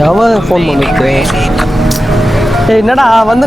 எவன் ஃபோன் பண்ணிருக்கேன் ஏய் என்னடா வந்து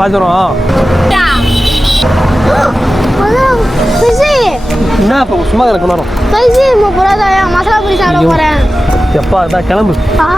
பார்த்துரும் பிசி என்ன இப்போ சும்மா கிடக்கு நேரம் பிசி புரோதாயா மசாலா பூரி சாப்பிட போறேன் எப்பா அதான் கிளம்பு. ஆ.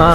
ஆ.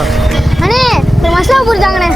அண்ணே ஒரு மசாலா பூரி தாங்கண்ணே.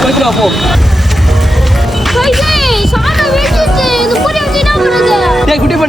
போய்ட்டு போ.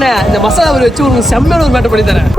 பண்ண இந்த மசாலா ஒரு வச்சு உனக்கு செம்மையான ஒரு மேட்டர் பண்ணி தரேன்.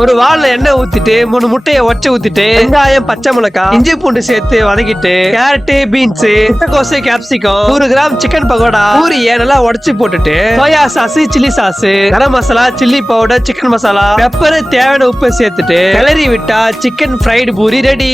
ஒரு வாள்ல எண்ணெய் ஊத்திட்டு மூணு முட்டைய ஒச்ச ஊத்திட்டு வெங்காயம் பச்சை மிளகாய் இஞ்சி பூண்டு சேர்த்து வதக்கிட்டு கேரட் பீன்ஸ் முட்டைக்கோசு கேப்சிகம் நூறு கிராம் சிக்கன் பகோடா பூரிய நல்லா உடைச்சு போட்டுட்டு soya sauce chilli sauce garam masala chilli powder chicken masala pepper தேவையான உப்பு சேர்த்துட்டு கிளறி விட்டா சிக்கன் ஃப்ரைடு பூரி ரெடி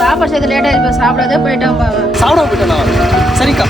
சாப்பாடு சேர்த்து லேட்டாக இப்போ சாப்பிடாதே போயிட்டான் சாப்பிட போயிட்டா சரிக்கா.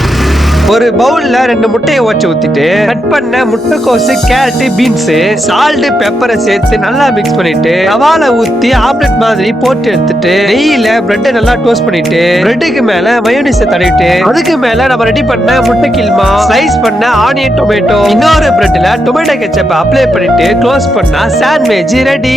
ஒரு பவுல்ல ரெண்டு முட்டையை உடச்சு ஊத்திட்டு கட் பண்ண முட்டைக்கோசு கேரட் பீன்ஸ் சால்ட் பெப்பரை சேர்த்து நல்லா மிக்ஸ் பண்ணிட்டு தவால ஊத்தி ஆம்லெட் மாதிரி போட்டு எடுத்துட்டு நெய்யில பிரெட்டை நல்லா டோஸ்ட் பண்ணிட்டு பிரெட்டுக்கு மேல மயோனிஸ தடவிட்டு அதுக்கு மேல நம்ம ரெடி பண்ண முட்டை கில்மா ஸ்லைஸ் பண்ண ஆனியன் டொமேட்டோ இன்னொரு பிரெட்ல டொமேட்டோ கெச்சப் அப்ளை பண்ணிட்டு க்ளோஸ் பண்ணா சாண்ட்விச் ரெடி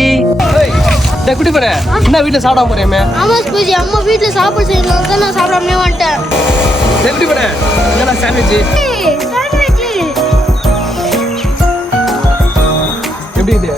குட்டி பண்ண என்ன வீட்டுல சாப்பிடாம ஆமா ஸ்பூஜி. அம்மா வீட்டுல சாப்பாடு செய்யணும் நான் சாப்பிடாமலே வந்துட்டேன். எப்படி இதெல்லாம் சாண்ட்விட்ச் எப்படி இது